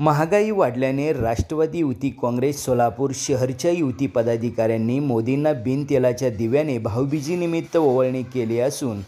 महागाई वाढल्याने राष्ट्रवादी युती काँग्रेस सोलापूर शहरच्या युती पदाधिकाऱ्यांनी मोदींना बिनतेलाच्या दिव्याने भाऊबीजीनिमित्त ओवाळणी केली असून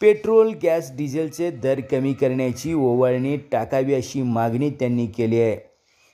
पेट्रोल गॅस डिझेलचे दर कमी करण्याची ओवाळणी टाकावी अशी मागणी त्यांनी केली आहे.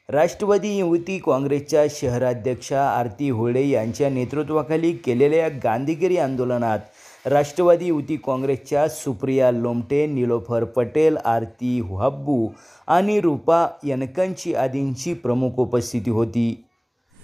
राष्ट्रवादी युवती काँग्रेसच्या शहराध्यक्षा आरती होळे यांच्या नेतृत्वाखाली केलेल्या गांधीगिरी आंदोलनात राष्ट्रवादी युवती काँग्रेसच्या सुप्रिया लोमटे निलोफर पटेल आरती हुहाब्बू आणि रूपा यनकंची आदींची प्रमुख उपस्थिती होती.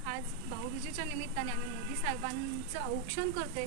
आज भाऊबीजेच्या निमित्ताने आम्ही मोदी साहेबांचं औक्षण करतोय.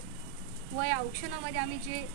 व या औक्षणामध्ये आम्ही जे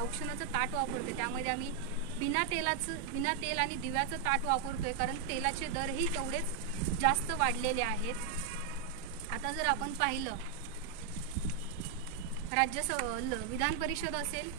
औक्षणाचं ताट वापरतोय त्यामध्ये आम्ही बिना तेलाचं बिना तेल आणि दिव्याचं ताट वापरतोय कारण तेलाचे दरही तेवढेच जास्त वाढलेले आहेत. आता जर आपण पाहिलं राज्यस ल- विधान परिषद असेल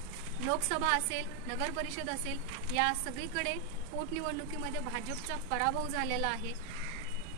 लोकसभा असेल नगर परिषद असेल या सगळीकडे पोटनिवडणुकीमध्ये भाजपचा पराभव झालेला आहे.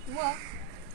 व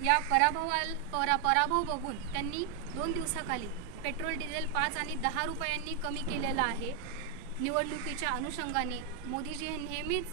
या पराभवाल परा पराभव बघून त्यांनी दोन दिवसाखाली पेट्रोल डिझेल पाच आणि दहा रुपयांनी कमी केलेलं आहे. निवडणुकीच्या अनुषंगाने मोदीजी हे नेहमीच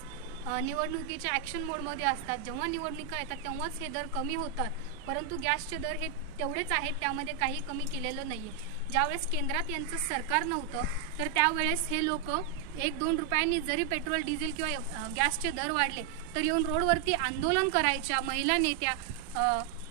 निवडणुकीच्या ॲक्शन मोडमध्ये असतात. जेव्हा निवडणुका येतात तेव्हाच हे दर कमी होतात. परंतु गॅसचे दर हे तेवढेच आहेत त्यामध्ये काही कमी केलेलं नाही आहे ज्यावेळेस केंद्रात यांचं सरकार नव्हतं तर त्यावेळेस हे लोक एक दोन रुपयांनी जरी पेट्रोल डिझेल किंवा गॅसचे दर वाढले तर येऊन रोडवरती आंदोलन करायच्या महिला नेत्या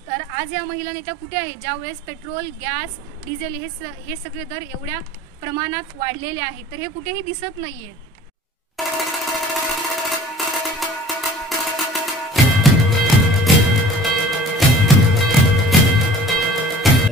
तर आज या महिला नेत्या कुठे आहेत? ज्यावेळेस पेट्रोल गॅस डिझेल हे स हे सगळे दर एवढ्या प्रमाणात वाढलेले आहेत तर हे कुठेही दिसत नाही आहे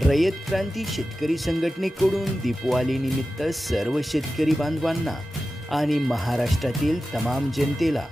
रयत क्रांती शेतकरी संघटनेकडून दीपवालीनिमित्त सर्व शेतकरी बांधवांना आणि महाराष्ट्रातील तमाम जनतेला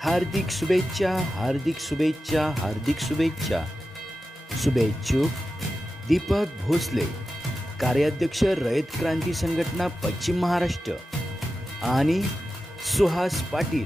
हार्दिक शुभेच्छा हार्दिक शुभेच्छा हार्दिक शुभेच्छा. शुभेच्छुक दीपक भोसले. कार्याध्यक्ष रयत क्रांती संघटना पश्चिम महाराष्ट्र आणि सुहास पाटील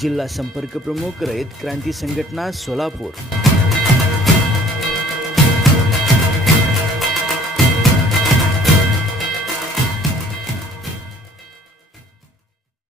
जिल्हा संपर्क प्रमुख रयत क्रांती संघटना सोलापूर.